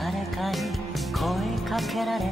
誰かに声かけられて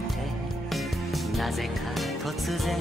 なぜか突然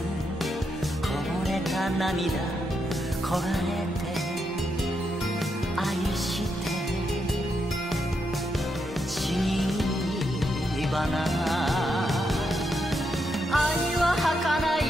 こぼれた涙焦がれて愛して死に花愛は儚い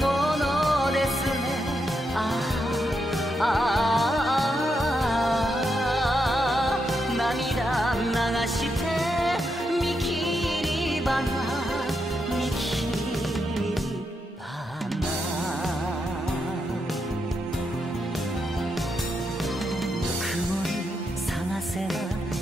ものですね。ああ。流して見切り花見切り花ぬくもり探せば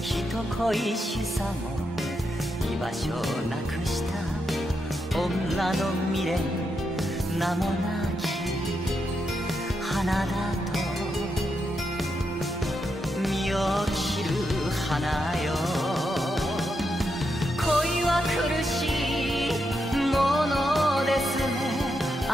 人恋しさも居場所をなくした女の未練名もなき花だ花よ。恋は苦しいものですね。あ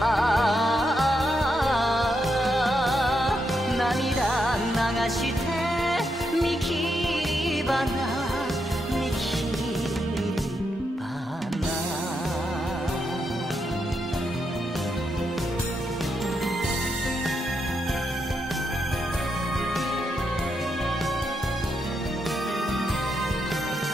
あああ涙流して見切り花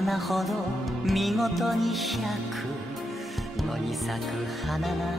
花ほど見事に開く野に咲く花なら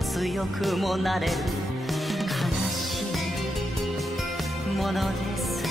強くもなれる。悲しいものです。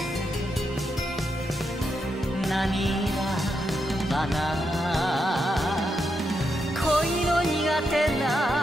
涙花？恋の苦手な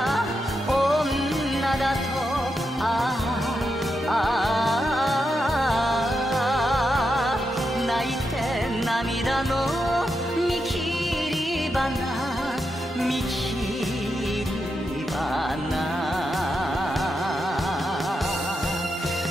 涙の見切り花見切り花。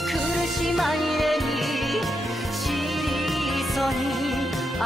苦し紛れに散りそうにあ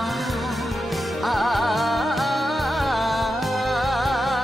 ああ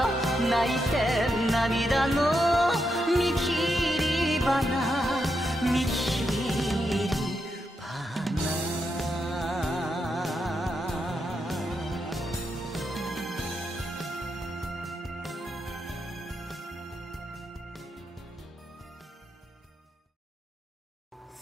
あ泣いて涙の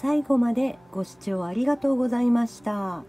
最後までご視聴ありがとうございました。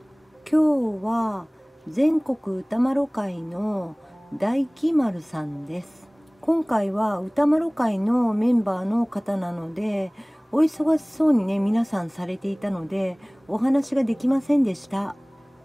今日は全国歌マロ会の大木丸さんです。今回は歌マロ会のメンバーの方なのでお忙しそうにね皆さんされていたのでお話ができませんでした。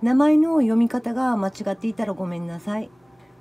名前の読み方が間違っていたらごめんなさい。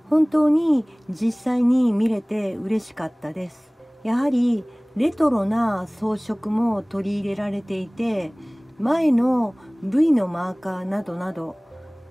本当に実際に見れて嬉しかったです。やはりレトロな装飾も取り入れられていて前の V のマーカーなどなど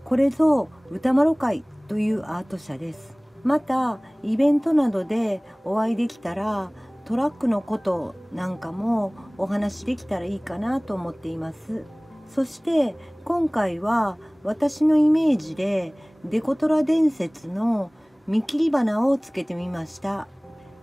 これぞ歌丸会というアート社です。またイベントなどでお会いできたらトラックのことなんかもお話できたらいいかなと思っています。そして今回は私のイメージでデコトラ伝説の見切り花をつけてみました。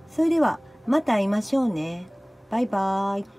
それではまた会いましょうね。バイバイ。